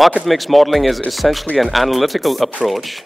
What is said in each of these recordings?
Market mix modeling is essentially an analytical approach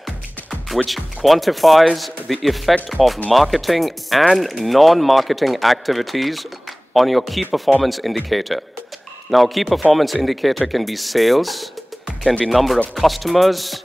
which quantifies the effect of marketing and non-marketing activities on your key performance indicator. Now, key performance indicator can be sales, can be number of customers,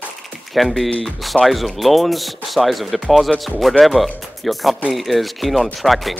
can be size of loans, size of deposits, whatever your company is keen on tracking.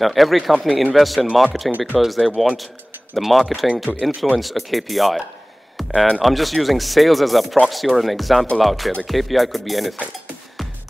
Now, every company invests in marketing because they want the marketing to influence a KPI. And I'm just using sales as a proxy or an example out here. The KPI could be anything.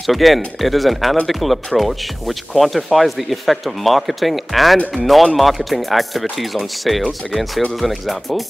So again, it is an analytical approach which quantifies the effect of marketing and non-marketing activities on sales. Again, sales is an example,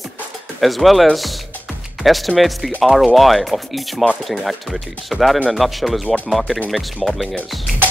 as well as estimates the ROI of each marketing activity. So that in a nutshell is what marketing mix modeling is.